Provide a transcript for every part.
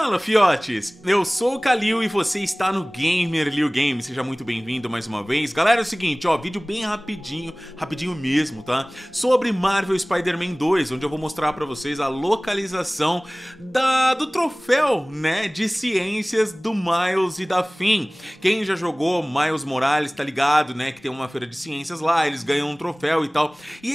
Fala, fiotes! Eu sou o Kalil e você está no Gamer Liu Game. Seja muito bem-vindo mais uma vez. Galera, é o seguinte, ó, vídeo bem rapidinho, rapidinho mesmo, tá? Sobre Marvel Spider-Man 2, onde eu vou mostrar pra vocês a localização da, do troféu, né, de ciências do Miles e da Finn. Quem já jogou Miles Morales tá ligado, né, que tem uma feira de ciências lá, eles ganham um troféu e tal. E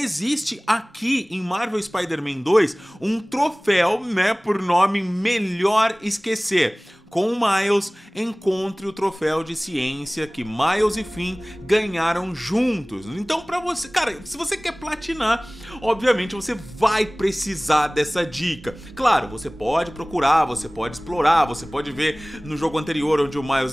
existe aqui em Marvel Spider-Man 2 um troféu, né, por nome Melhor Esquecer. Com o Miles, encontre o troféu de ciência que Miles e Finn ganharam juntos. Então, para você, cara, se você quer platinar, obviamente você vai precisar dessa dica. Claro, você pode procurar, você pode explorar, você pode ver no jogo anterior onde o Miles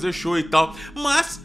deixou e tal, mas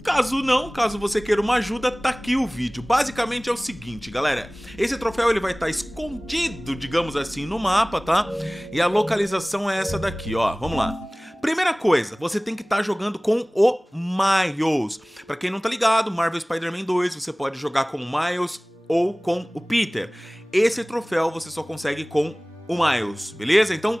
Caso não, caso você queira uma ajuda, tá aqui o vídeo. Basicamente é o seguinte, galera. Esse troféu ele vai estar tá escondido, digamos assim, no mapa, tá? E a localização é essa daqui, ó. Vamos lá. Primeira coisa, você tem que estar tá jogando com o Miles. Para quem não tá ligado, Marvel Spider-Man 2, você pode jogar com o Miles ou com o Peter. Esse troféu você só consegue com o Miles, beleza? Então,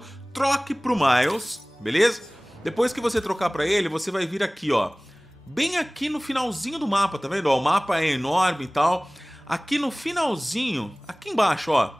troque pro Miles, beleza? Depois que você trocar para ele, você vai vir aqui, ó bem aqui no finalzinho do mapa, tá vendo? Ó, o mapa é enorme e tal. Aqui no finalzinho, aqui embaixo, ó.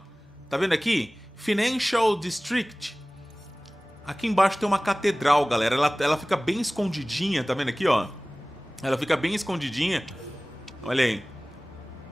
Tá vendo aqui? Financial District. Aqui embaixo tem uma catedral, galera. Ela, ela fica bem escondidinha, tá vendo aqui, ó? Ela fica bem escondidinha. Olha aí.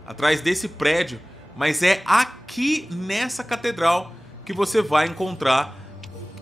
Atrás desse prédio. Mas é aqui nessa catedral que você vai encontrar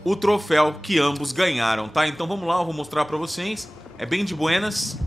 o troféu que ambos ganharam, tá? Então vamos lá, eu vou mostrar pra vocês. É bem de buenas.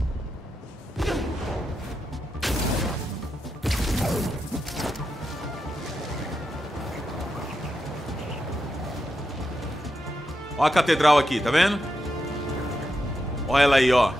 Ó a catedral aqui, tá vendo? Olha ela aí, ó.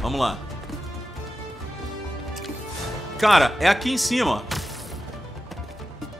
Vamos lá. Cara, é aqui em cima.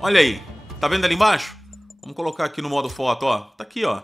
Olha aí. Tá vendo ali embaixo? Vamos colocar aqui no modo foto, ó. Tá aqui, ó.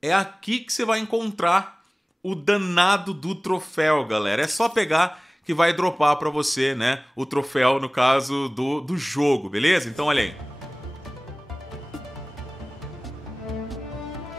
É aqui que você vai encontrar o danado do troféu, galera. É só pegar que vai dropar para você, né? O troféu, no caso do, do jogo, beleza? Então, olha aí.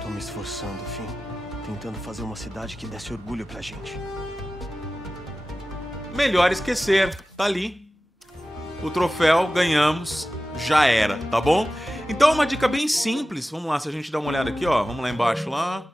Tô me esforçando, Fim. Tentando fazer uma cidade que desse orgulho pra gente. Melhor esquecer. Tá ali. O troféu, ganhamos já era, tá bom? Então é uma dica bem simples. Vamos lá, se a gente dá uma olhada aqui, ó. Vamos lá embaixo, lá.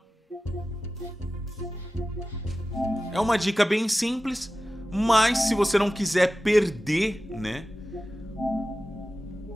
É uma dica bem simples, mas se você não quiser perder, né?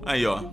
Aí, ó.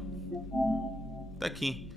Tá aqui.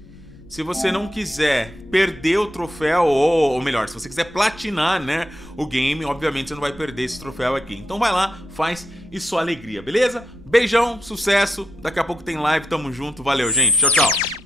Se você não quiser perder o troféu, ou, ou, melhor, se você quiser platinar, né, o game, obviamente você não vai perder esse troféu aqui. Então vai lá, faz e sua alegria, beleza? Beijão, sucesso. Daqui a pouco tem live, tamo junto. Valeu, gente. Tchau, tchau.